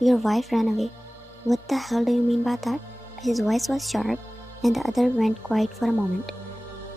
Your wife ran away. What the hell do you mean by that? His voice was sharp, and the other went quiet for a moment.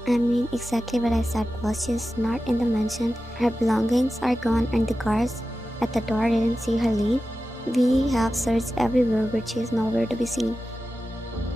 I mean exactly what I said, boss. She's not in the mansion. Her belongings are gone, and the guards at the door didn't see her leave. We have searched everywhere, but she is nowhere to be seen.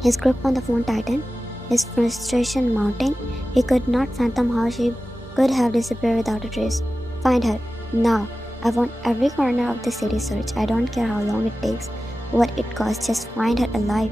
His grip on the phone tightened, his frustration mounting. He could not fathom how she could have disappeared without a trace. Find her, now. I want every corner of the city searched. I don't care how long it takes, what it costs, just find her alive.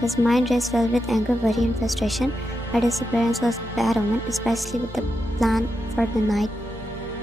His mind raced filled with anger, worry, and frustration. Her disappearance was a bad omen, especially with the plan for the night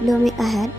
looming ahead.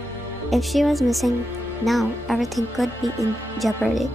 If she was missing now, everything could be in jeopardy.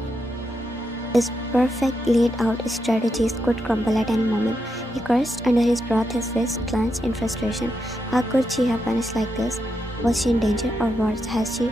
His perfect laid out strategies could crumble at any moment. He cursed under his breath, his fist clenched in frustration. How could she have vanished like this? Was she in danger or worse, has she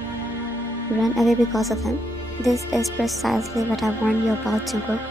run away because of him? This is precisely what I warned you about, Jungkook.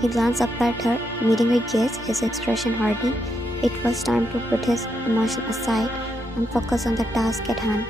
He glanced up at her, meeting her gaze, his expression hardening. It was time to put his emotion aside and focus on the task at hand.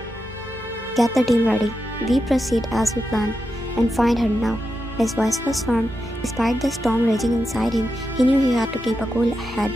Get the team ready. We proceed as we planned and find her now. His voice was firm. Despite the storm raging inside him, he knew he had to keep a cool head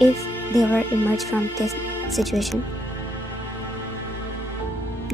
if they were emerged from this situation.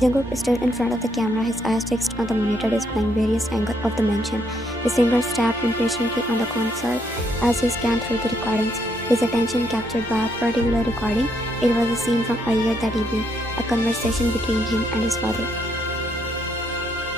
Jungkook stood in front of the camera, his eyes fixed on the monitor displaying various angles of the mansion. His fingers tapped impatiently on the console as he scanned through the recordings, his attention captured by a particular recording. It was a scene from earlier that evening, a conversation between him and his father.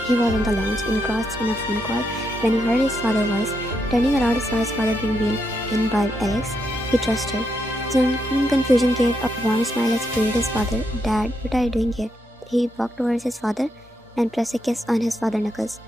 He was on the lounge, engrossed in a phone call, when he heard his father's voice. Turning around, he saw his father being wheeled in by Alex. He trusted. Some confusion gave a warm smile as he greeted his father. Dad, what are you doing here? He walked towards his father and pressed a kiss on his father's knuckles.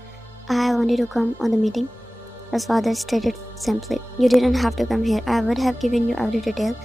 I wanted to come on the meeting. His father stated simply, You didn't have to come here. I would have given you every detail.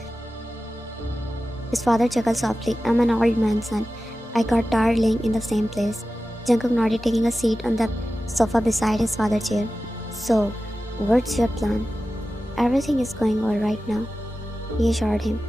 His father chuckled softly. I'm an old man's son. I got tired laying in the same place. Jungkook nodded, taking a seat on the sofa beside his father's chair. So, what's your plan? Everything is going all right now, he assured him.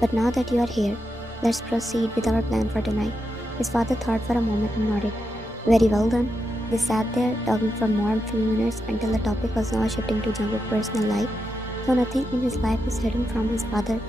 But now that you are here, let's proceed with our plan for tonight. His father thought for a moment and nodded. Very well then. They sat there talking for more than few minutes until the topic was now shifting to Jungkook's personal life. So nothing in his life is hidden from his father.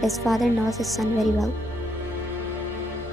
His father knows his son very well.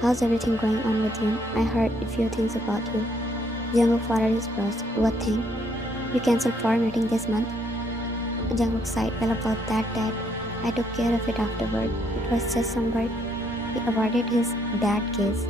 How's everything going on with you? I heard a few things about you. Jungkook furrowed his brows. What thing? You cancelled for meeting this month? Jungkook sighed. Well, about that, Dad. I took care of it afterward. It was just some work. He avoided his dad gaze.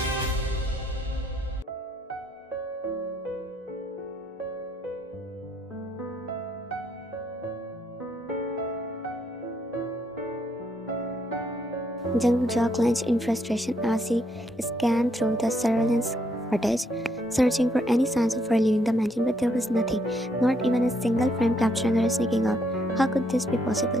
Jungkook's jaw clenched in frustration as he scanned through the surveillance footage, searching for any signs of her leaving the mansion, but there was nothing, not even a single frame capturing her sneaking out. How could this be possible?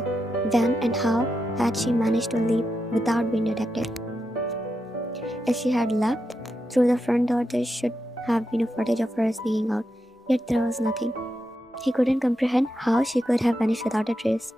When and how had she managed to leave without being detected? If she had left through the front door, there should have been a footage of her sneaking out, yet there was nothing. He couldn't comprehend how she could have vanished without a trace.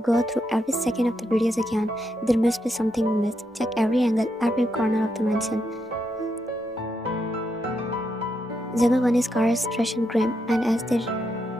Go through every second of the videos again. There must be something we missed. Check every angle, every corner of the mansion. Jungkook and his car expression grim, and as they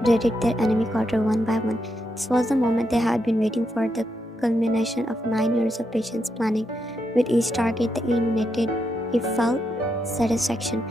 raided their enemy quarter one by one, this was the moment they had been waiting for the culmination of nine years of patience planning. With each target they eliminated, he felt satisfaction.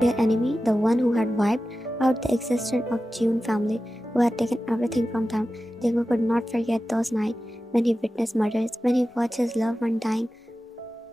Their enemy, the one who had wiped out the existence of Jeon family, who had taken everything from them, Jungkook could not forget those nights when he witnessed murders, when he watched his loved one dying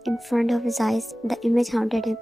in front of his eyes. The image haunted him.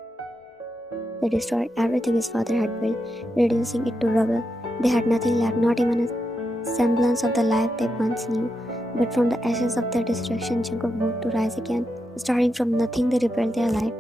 They destroyed everything his father had built, reducing it to rubble. They had nothing left, not even a semblance of the life they once knew. But from the ashes of their destruction, Jungkook vowed to rise again. Starting from nothing, they rebuilt their life.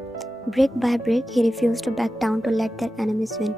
Brick by brick, he refused to back down to let their enemies win.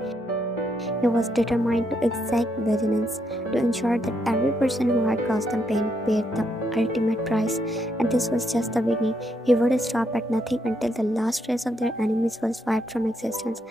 He was determined to exact vigilance to ensure that every person who had caused them pain paid the ultimate price. And this was just the beginning. He would stop at nothing until the last trace of their enemies was wiped from existence,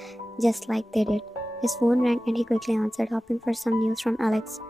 just like they did. His phone rang and he quickly answered, hoping for some news from Alex.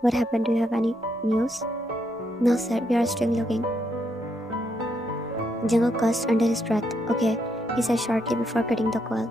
What happened? Do you have any news? No, sir, we are still looking. Jungkook cursed under his breath. Okay, he said shortly before cutting the call.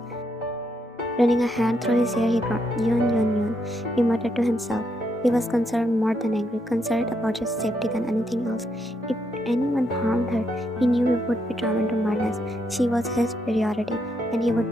Running a hand through his hair, he groaned. Yun, yun, yun. He muttered to himself. He was concerned more than angry, concerned about his safety than anything else. If anyone harmed her, he knew he would be driven to madness. She was his priority, and he would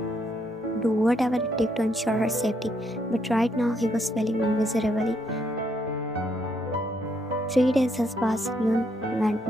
do whatever it took to ensure her safety. But right now, he was feeling miserably. Three days has passed, Yun went.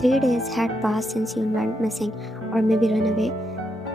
Three days had passed since Yun went missing, or maybe run away,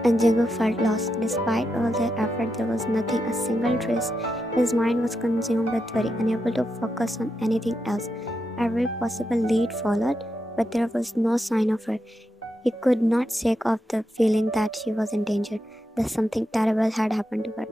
and Jungkook felt lost. Despite all their effort, there was nothing, a single trace. His mind was consumed with worry, unable to focus on anything else. Every possible lead followed, but there was no sign of her. He could not shake off the feeling that she was in danger, that something terrible had happened to her.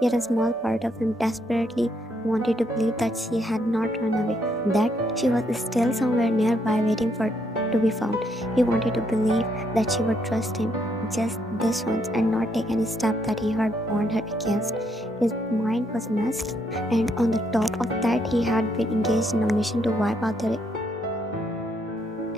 Yet a small part of him desperately wanted to believe that she had not run away, that she was still somewhere nearby waiting for to be found. He wanted to believe that she would trust him just this once and not take any step that he had warned her against. His mind was messed, and on the top of that, he had been engaged in a mission to wipe out their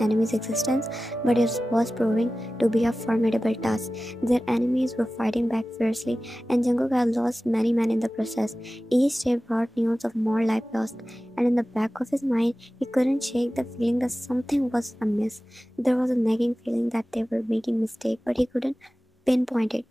enemy's existence, but it was proving to be a formidable task. Their enemies were fighting back fiercely, and Jungkook had lost many men in the process. Each day brought news of more life lost, and in the back of his mind, he couldn't shake the feeling that something was amiss. There was a nagging feeling that they were making mistake, but he couldn't pinpoint it.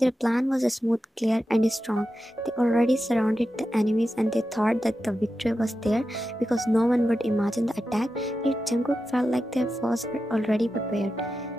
Their plan was smooth, clear, and strong. They already surrounded the enemies and they thought that the victory was there because no one would imagine the attack, yet Jungkook felt like their foes were already prepared.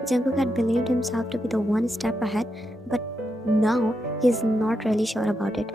Jungkook had believed himself to be the one step ahead, but now he is not really sure about it.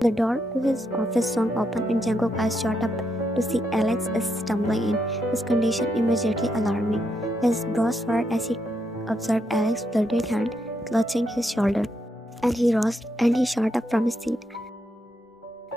The door to his office swung open and Jungkook eyes shot up to see Alex stumbling in, his condition immediately alarming. His brows furrowed as he observed Alex's bloodied hand clutching his shoulder, and he rose and he shot up from his seat.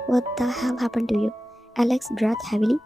What the hell happened to you? Alex breathed heavily,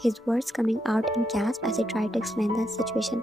his words coming out in gasps as he tried to explain the situation.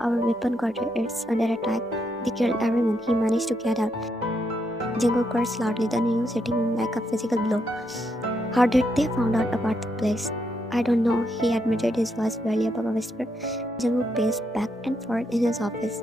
Our weapon got is under attack. They killed everyone. He managed to get out. Jungkook cursed loudly, the news hitting him like a physical blow. How did they find out about the place? I don't know, he admitted his voice barely above a whisper. Jungkook paced back and forth in his office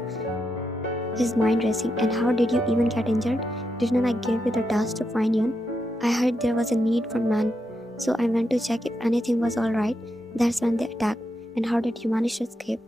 his mind racing. And how did you even get injured? Didn't I give you the task to find you? I heard there was a need for man, so I went to check if anything was alright. That's when they attacked. And how did you manage to escape?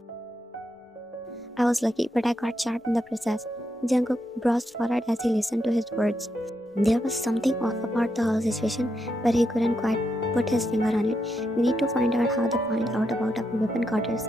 I was lucky, but I got shot in the process. Jungkook browsed forward as he listened to his words. There was something off about the whole situation, but he couldn't quite put his finger on it. We need to find out how to find out about our weapon quarters.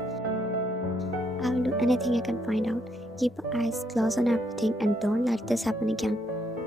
Anything I can find out. Keep eyes closed on everything and don't let this happen again.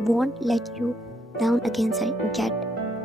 Won't let you down again, sir. Get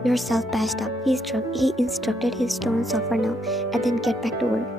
yourself patched up. He, struck, he instructed his stone suffer now and then get back to work.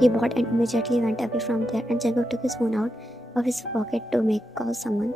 He bought and immediately went away from there and Jungkook took his phone out of his pocket to make call someone.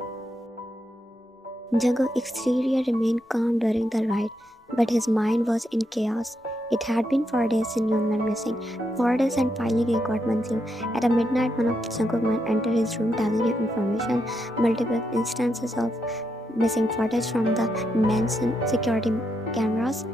Jungkook exterior remained calm during the ride, but his mind was in chaos. It had been four days since Yoon went missing. Four days and finally they got Manju. At a midnight, one of the Jungkook men entered his room telling him information, multiple instances of missing footage from the mansion security cameras.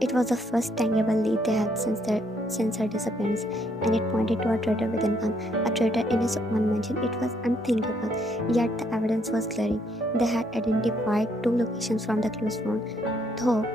It was the first tangible lead they had since their since her disappearance, and it pointed to a traitor within them, a traitor in his own mansion. It was unthinkable, yet the evidence was glaring. They had identified two locations from the clues found, though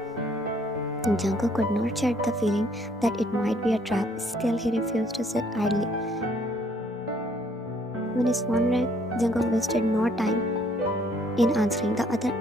Jungkook could not shake the feeling that it might be a trap. Still, he refused to sit idly. When his phone rang, Jungkook wasted no time in answering. The other,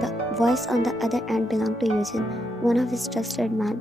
the voice on the other end belonged to Eugene, one of his trusted men.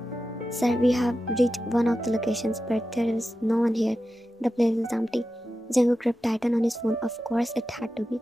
Sir, we have reached one of the locations, but there is no one here. The place is empty. Jungkook gripped tighten on his phone. Of course, it had to be.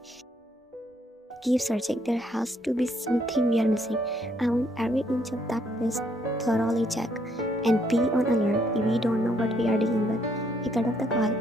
Keep searching. There has to be something we are missing. I want every inch of that place thoroughly checked. And be on alert. if We don't know what we are dealing with. He cut off the call.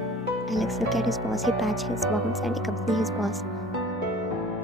Alex looked at his boss. He patched his wounds and he accompanied his boss.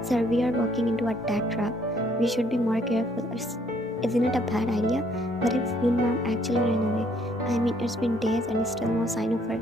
Sir, we are walking into a death trap. We should be more careful. Isn't it a bad idea? But if Yun Mom actually ran away? I mean, it's been days and still no sign of her.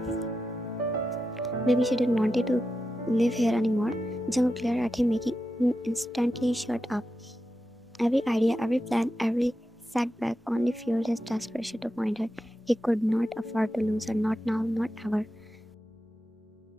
Maybe she didn't want to live here anymore. Jungkook glared at him, making him instantly shut up. Every idea, every plan, every setback only fueled his desperation to find her. He could not afford to lose her, not now, not ever.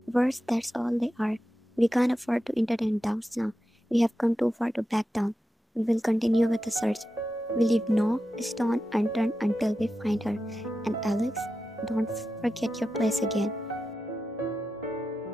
Worse, that's all they are. We can't afford to entertain doubts now. We have come too far to back down. We will continue with the search. We leave no stone unturned until we find her. And Alex, don't forget your place again.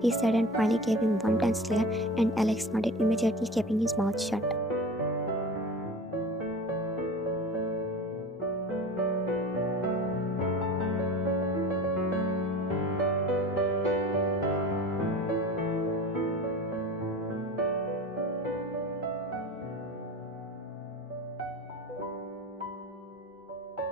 He said and finally gave him one tense glare, and Alex nodded, immediately keeping his mouth shut.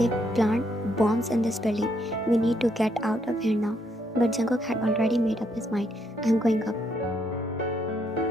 They plant bombs in this building. We need to get out of here now. But Jungkook had already made up his mind. I'm going up.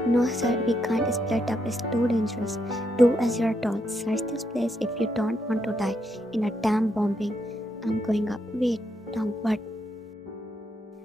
No, sir, we can't split up. It's too dangerous. Do as you're told. Search this place if you don't want to die in a damn bombing. I'm going up. Wait, now what?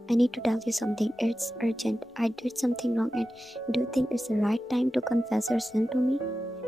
I need to tell you something. It's urgent. I did something wrong, and do you think it's the right time to confess your sin to me?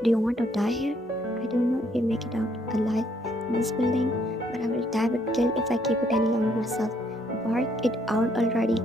Do you want to die here? I don't know if we make it out alive this building, but I will die with guilt if I keep it any longer myself. Bark it out already.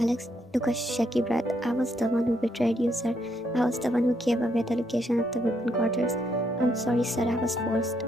Alex took a shaky breath. I was the one who betrayed you, sir. I was the one who gave away the location of the weapon quarters. I'm sorry, sir, I was forced.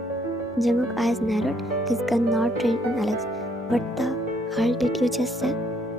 Jungkook's eyes narrowed, his gun now trained on Alex. What the hell did you just say?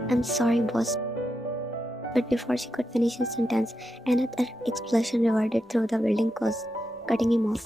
I'm sorry, boss. But before she could finish his sentence, another explosion reverberated through the building, cutting him off.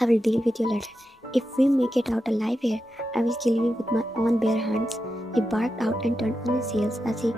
I will deal with you later. If we make it out alive here, I will kill you with my own bare hands. He barked out and turned on his heels as he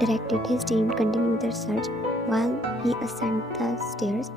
directed his team to continue their search while he ascended the stairs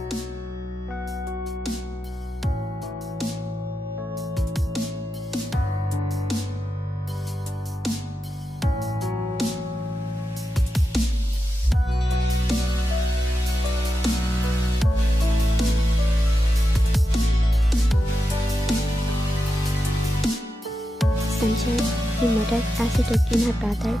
muttered as he took in her brother's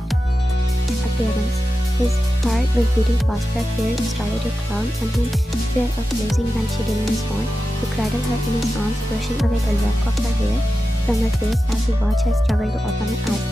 appearance. His heart was beating faster, fear started to cloud on him, fear of losing when she didn't respond. He cradled her in his arms, brushing away the lock of her hair from her face as he watched her struggle to open her eyes.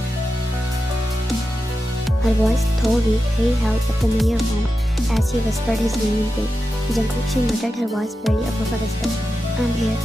Her voice, though weak, he held a familiar warmth as he whispered his name in pain. Jungkook, she muttered her voice barely above a whisper. I'm here.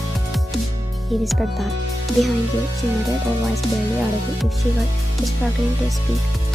He whispered back. Behind you, she muttered her voice barely audible if she were struggling to speak.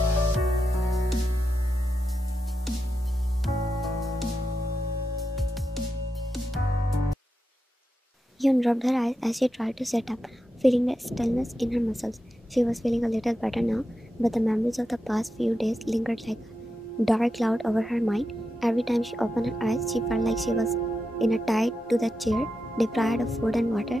Rubbed her eyes as she tried to sit up, feeling the stillness in her muscles. She was feeling a little better now, but the memories of the past few days lingered like a dark cloud over her mind. Every time she opened her eyes, she felt like she was in a tied to the chair, deprived of food and water.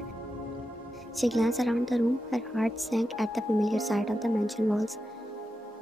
She glanced around the room, her heart sank at the familiar sight of the mansion walls.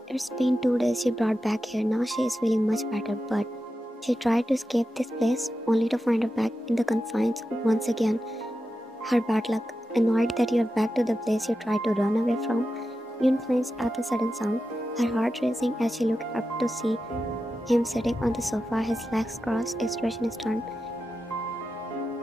It's been two days she brought back here. Now she is feeling much better, but she tried to escape this place only to find her back in the confines once again her bad luck. Annoyed that you are back to the place you tried to run away from, Yoon flinched at the sudden sound, her heart racing as she looked up to see him sitting on the sofa, his legs crossed, expression stern.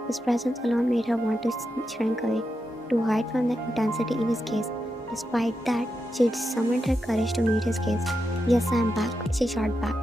His presence alone made her want to shrink away, to hide from the intensity in his gaze. Despite that, she summoned her courage to meet his gaze. Yes, I am back, she shot back.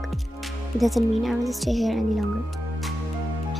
It doesn't mean I will stay here any longer.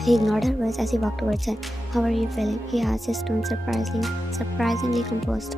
He ignored her words as he walked towards her. How are you feeling? He asked, his tone surprisingly, surprisingly composed.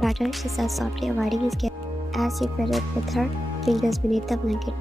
Better, she said softly, avoiding his gaze as she fitted with her fingers beneath the blanket.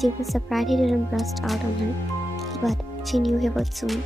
She was surprised he didn't burst out on her, but she knew he would soon.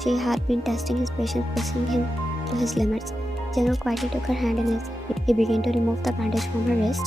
She had been testing his patience, pushing him to his limits. Jungkook quietly took her hand in his. He began to remove the bandage from her wrist,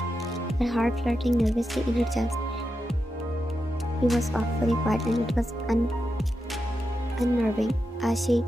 her heart flirting nervously in her chest. He was awfully quiet and it was un- unnerving. As she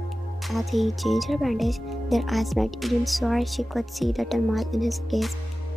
as he changed her bandage, their eyes met. Yoon saw she could see the turmoil in his gaze.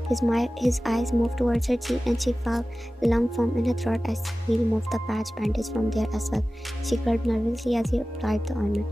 His, his eyes moved towards her cheek and she felt the lump form in her throat as he removed the patch bandage from there as well. She gulped nervously as he applied the ointment.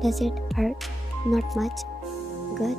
Does it hurt? Not much. Good.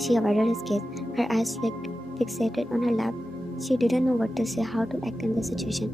She avoided his gaze, her eyes flicked, fixated on her lap she didn't know what to say, how to act in the situation.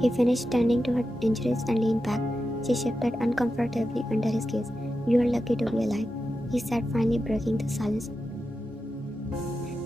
He finished tending to her injuries and leaned back. She shifted uncomfortably under his gaze. You are lucky to be alive, he said, finally breaking the silence.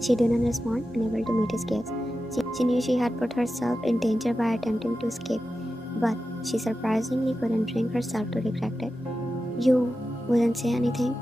She didn't respond, unable to meet his gaze. She, she knew she had put herself in danger by attempting to escape, but she surprisingly couldn't bring herself to regret it. You wouldn't say anything?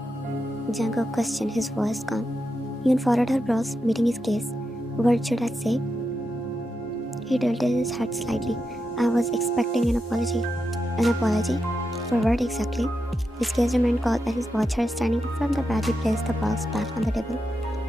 Jungkook questioned, his voice calm. Yoon furrowed her brows, meeting his gaze. What should I say? He tilted his head slightly. I was expecting an apology. An apology? For what exactly? His gaze remained cold as his watcher standing from the bed. He placed the box back on the table.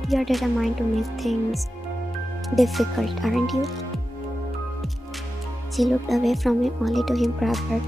You're determined to make things difficult, aren't you? She looked away from him only to him grab her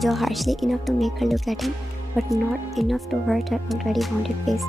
jaw harshly enough to make her look at him, but not enough to hurt her already wounded face.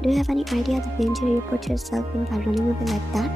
Do you have any idea the danger you put yourself in by running away like that?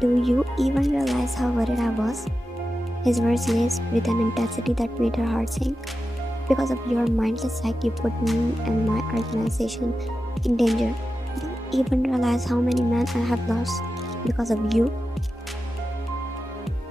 Do you even realize how worried I was? His words laced with an intensity that made her heart sink. Because of your mindless act, you put me and my organization in danger. Do you even realize how many men I have lost because of you?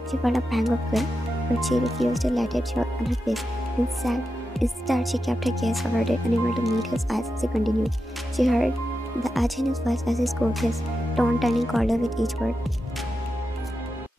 She felt a pang of guilt, but she refused to let it show on her face. Instead, instead she kept her gaze averted, unable to meet his eyes as he continued. She heard the edge in his voice as he spoke, his tone turning colder with each word.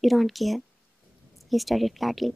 You don't care. He stared flatly,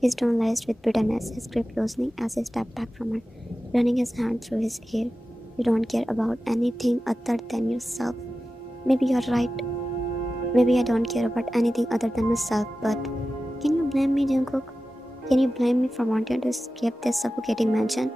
his tone laced with bitterness, his grip loosening as he stepped back from her, running his hand through his hair. You don't care about anything other than yourself. Maybe you're right. Maybe I don't care about anything other than myself, but can you blame me, Jungkook? Can you blame me for wanting to escape this suffocating mansion?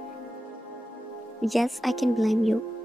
Yes, I can blame you.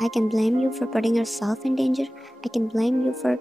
I can blame you for putting yourself in danger. I can blame you for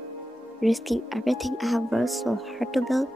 risking everything I have worked so hard to build.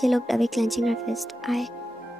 She looked away, clenching her fist. I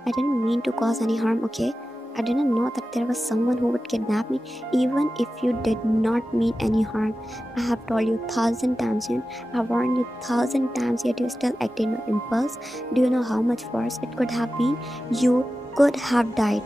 I didn't mean to cause any harm, okay? I didn't know that there was someone who would kidnap me, even if you did not mean any harm. I have told you thousand times, you I warned you thousand times, yet you still acted on impulse. Do you know how much worse it could have been? You could have died.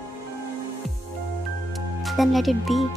Then let it be.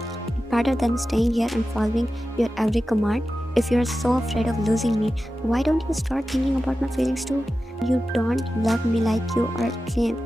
Better than staying here and following your every command. If you're so afraid of losing me, why don't you start thinking about my feelings too? You don't love me like you are claim,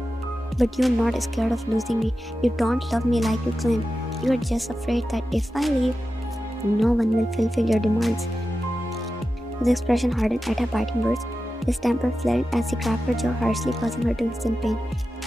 but you're not scared of losing me. You don't love me like you claim. You're just afraid that if I leave, no one will fulfill your demands. His expression hardened at her biting words, his temper flared as he grabbed her jaw harshly, causing her to instant pain.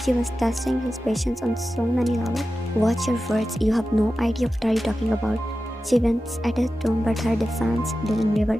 She was testing his patience on so many levels. Watch your words, you have no idea what are you talking about. She winced at his tone, but her defense didn't waver.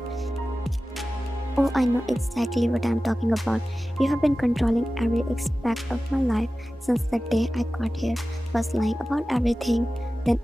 Oh, I know exactly what I'm talking about. You have been controlling every aspect of my life since the day I got here. Was lying about everything. Then,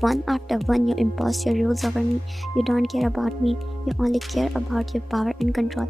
one after one, you impose your rules over me. You don't care about me. You only care about your power and control.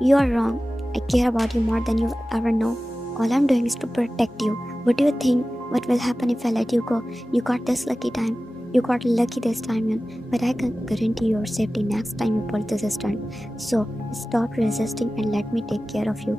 You are wrong. I care about you more than you ever know. All I'm doing is to protect you. What do you think? What will happen if I let you go? You got this lucky time. You got lucky this time, man, but I can guarantee your safety next time you pull this stunt. So stop resisting and let me take care of you.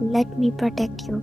Let me protect you.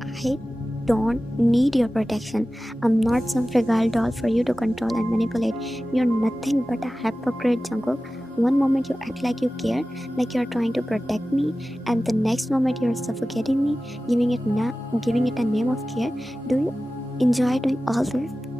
I don't need your protection. I'm not some fragile doll for you to control and manipulate. You're nothing but a hypocrite, Jungkook. One moment you act like you care, like you're trying to protect me, and the next moment you're suffocating me, giving it na- giving it a name of care. Do you enjoy doing all this?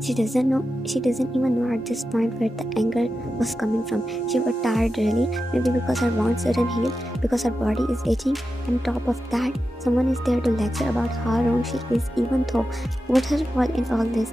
She doesn't know she doesn't even know at this point where the anger was coming from. She was tired really, maybe because her wounds didn't heal, because her body is itching, and top of that, someone is there to lecture about how wrong she is, even though what her fault in all this.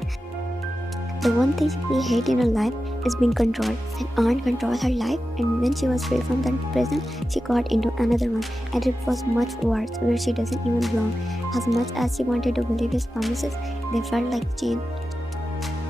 The one thing she hates in her life is being controlled, and Aunt controlled her life. And when she was free from that prison, she got into another one, and it was much worse, where she doesn't even belong. As much as she wanted to believe his promises, they felt like chain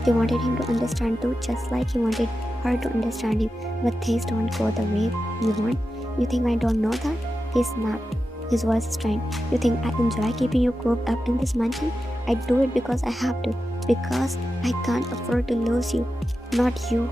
he wanted him to understand too, just like he wanted her to understand him. But things don't go the way you want. You think I don't know that? He snapped. His voice strained. You think I enjoy keeping you cooped up in this mansion? I do it because I have to. Because I can't afford to lose you. Not you.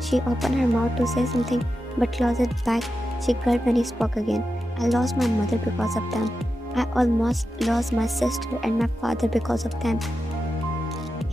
She opened her mouth to say something, but closed it back. She cried when he spoke again. I lost my mother because of them. I almost lost my sister and my father because of them.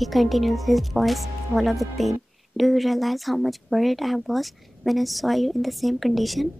He continues, his voice full of pain. Do you realize how much worried I was when I saw you in the same condition?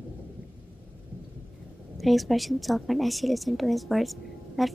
Her expression softened as she listened to his words, her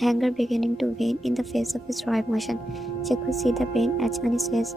anger beginning to wane in the face of his raw emotion. She could see the pain etched on his face.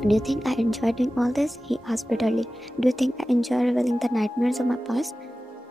Do you think I enjoy doing all this? He asked bitterly. Do you think I enjoy revealing the nightmares of my past?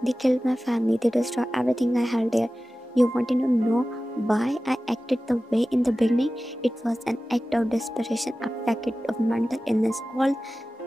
They killed my family, they destroyed everything I held dear. You wanted to know why I acted the way in the beginning? It was an act of desperation, a packet of mental illness, all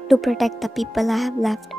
to protect the people I have left.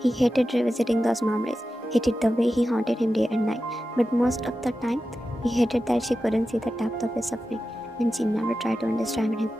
He hated revisiting those memories, hated the way he haunted him day and night, but most of the time, he hated that she couldn't see the depth of his suffering and she never tried to understand him.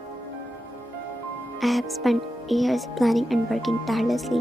I have spent years planning and working tirelessly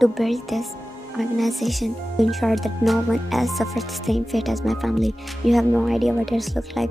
to build this organization to ensure that no one else suffers the same fate as my family. You have no idea what it looks like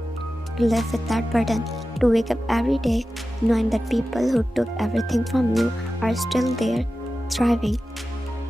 to live with that burden, to wake up every day knowing that people who took everything from you are still there, thriving.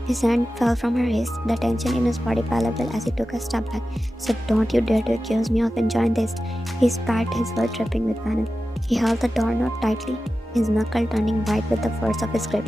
His hand fell from her wrist, the tension in his body palpable as he took a step back. So don't you dare to accuse me of enjoying this. He spat, his voice dripping with venom. He held the doorknob tightly, his knuckle turning white with the force of his grip.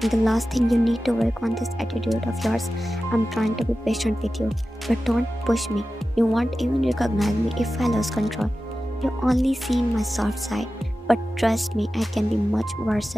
And the last thing you need to work on this attitude of yours. I'm trying to be patient with you, but don't push me. You won't even recognize me if I lose control. You only see my soft side, but trust me, I can be much worse.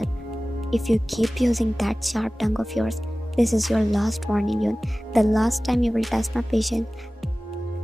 If you keep using that sharp tongue of yours, this is your last warning, Yun. The last time you will test my patience.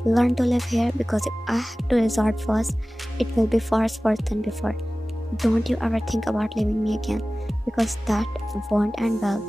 Learn to live here because if I have to resort first, it will be far worse than before. Don't you ever think about leaving me again because that won't end well.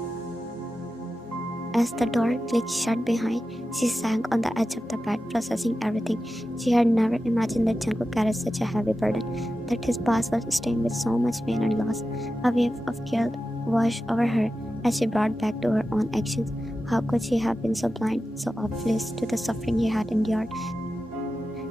As the door clicked shut behind, she sank on the edge of the bed, processing everything. She had never imagined that Jungkook carried such a heavy burden, that his past was stained with so much pain and loss. A wave of guilt washed over her as she brought back to her own actions. How could she have been so blind, so oblivious to the suffering he had endured?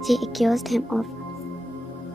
She accused him of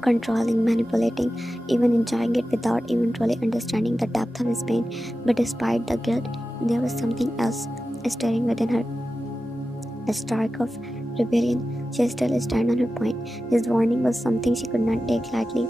controlling, manipulating, even enjoying it without even truly understanding the depth of his pain. But despite the guilt, there was something else stirring within her. A spark of rebellion. She still stand on her point. His warning was something she could not take lightly.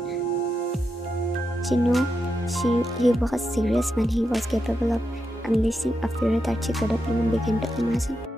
She knew she he was serious when he was capable of unleashing a fury that she couldn't even begin to imagine.